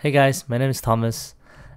Hey guys, my name is Thomas,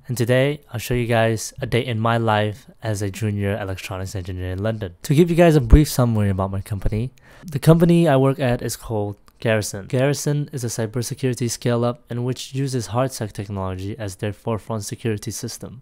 and today I'll show you guys a day in my life as a junior electronics engineer in London. To give you guys a brief summary about my company, the company I work at is called Garrison. Garrison is a cybersecurity scale up in which uses HardSec technology as their forefront security system.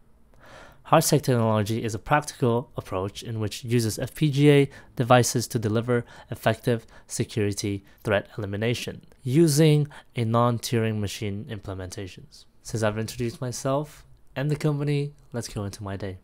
HardSec technology is a practical approach in which uses FPGA devices to deliver effective security threat elimination using a non-Turing machine implementations. Since I've introduced myself and the company, let's go into my day.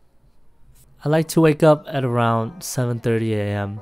I like to wake up at around 7:30 a.m.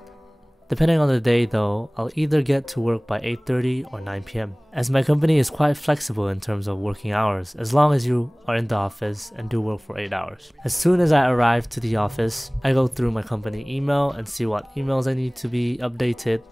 Depending on the day though, I'll either get to work by 8.30 or 9pm, as my company is quite flexible in terms of working hours, as long as you are in the office and do work for 8 hours. As soon as I arrive to the office, I go through my company email and see what emails I need to be updated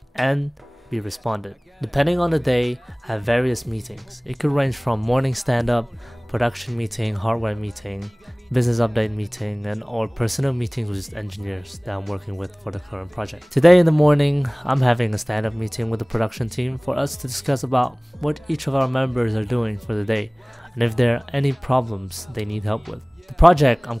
and be responded. Depending on the day, I have various meetings. It could range from morning stand-up, production meeting, hardware meeting, business update meeting, and or personal meetings with engineers that I'm working with for the current project. Today in the morning, I'm having a stand-up meeting with the production team for us to discuss about what each of our members are doing for the day and if there are any problems they need help with. The project I'm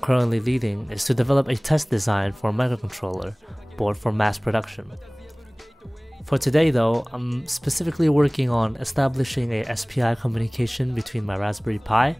currently leading is to develop a test design for a microcontroller board for mass production. For today though, I'm specifically working on establishing a SPI communication between my Raspberry Pi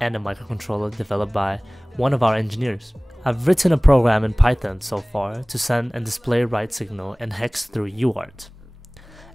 and a microcontroller developed by one of our engineers. I've written a program in Python so far to send and display write signal and hex through UART.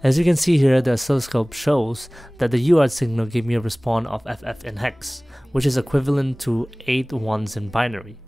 As you can see here, the oscilloscope shows that the UART signal gave me a response of FF in hex, which is equivalent to 8 ones in binary.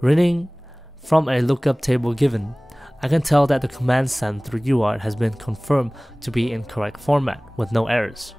Reading from a lookup table given, I can tell that the command sent through UART has been confirmed to be in correct format with no errors.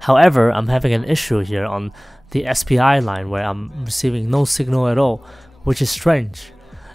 However, I'm having an issue here on the SPI line where I'm receiving no signal at all, which is strange.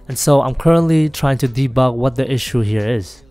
And so I'm currently trying to debug what the issue here is.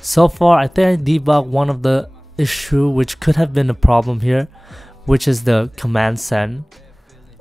So far, I think I debugged one of the issue which could have been a problem here, which is the command send,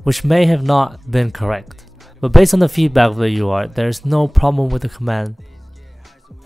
which may have not been correct. But based on the feedback of the UART, there is no problem with the command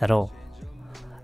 at all.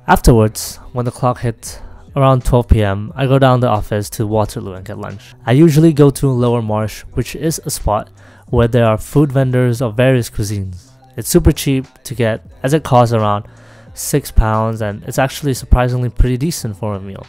Afterwards, when the clock hit around 12 pm, I go down the office to Waterloo and get lunch. I usually go to Lower Marsh, which is a spot where there are food vendors of various cuisines. It's super cheap to get as it costs around 6 pounds and it's actually surprisingly pretty decent for a meal.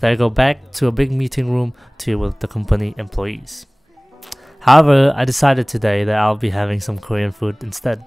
Then I go back to a big meeting room to with the company employees. However, I decided today that I'll be having some Korean food instead.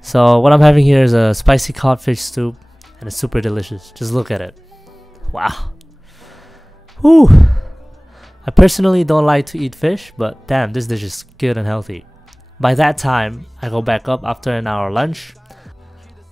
So what I'm having here is a spicy codfish soup and it's super delicious. Just look at it. Wow. Whew. I personally don't like to eat fish, but damn, this dish is good and healthy. By that time, I go back up after an hour lunch.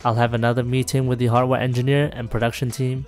I'll have another meeting with the hardware engineer and production team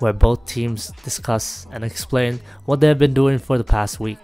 where both teams discuss and explain what they have been doing for the past week.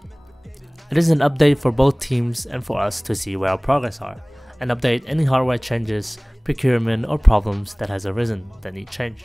It is an update for both teams and for us to see where our progress are, and update any hardware changes, procurement or problems that has arisen that need change.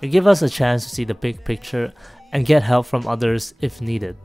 It gives us a chance to see the big picture and get help from others if needed.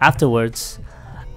Afterwards,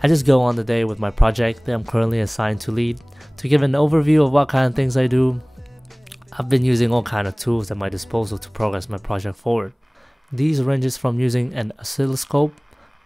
I just go on the day with my project that I'm currently assigned to lead to give an overview of what kind of things I do, I've been using all kind of tools at my disposal to progress my project forward. These ranges from using an oscilloscope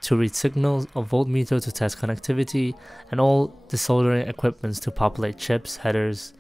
to read signals, a voltmeter to test connectivity, and all desoldering equipments to populate chips, headers,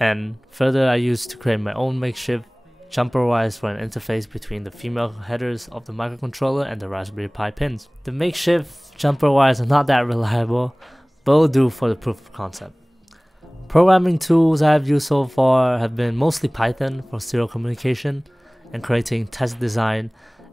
and further I used to create my own makeshift jumper wires for an interface between the female headers of the microcontroller and the Raspberry Pi pins. The makeshift jumper wires are not that reliable, but will do for the proof of concept. Programming tools I have used so far have been mostly Python for serial communication and creating test design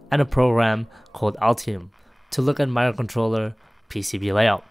and a program called Altium to look at microcontroller PCB layout.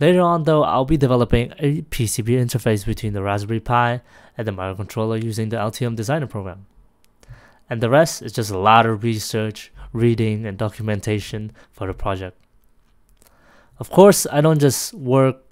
Later on though, I'll be developing a PCB interface between the Raspberry Pi and the microcontroller using the Altium Designer program. And the rest is just a lot of research, reading, and documentation for the project. Of course, I don't just work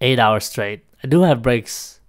8 hours straight. I do have breaks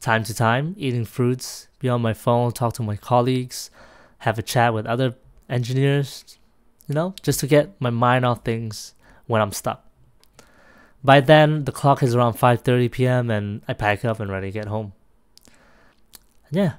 time to time, eating fruits, be on my phone, talk to my colleagues, have a chat with other engineers, you know, just to get my mind off things when I'm stuck. By then, the clock is around 5:30 p.m. and I pack up and ready to get home. Yeah,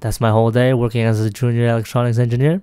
that's my whole day working as a junior electronics engineer.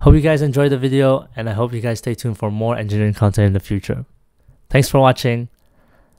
Hope you guys enjoyed the video, and I hope you guys stay tuned for more engineering content in the future. Thanks for watching,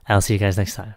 I'll see you guys next time.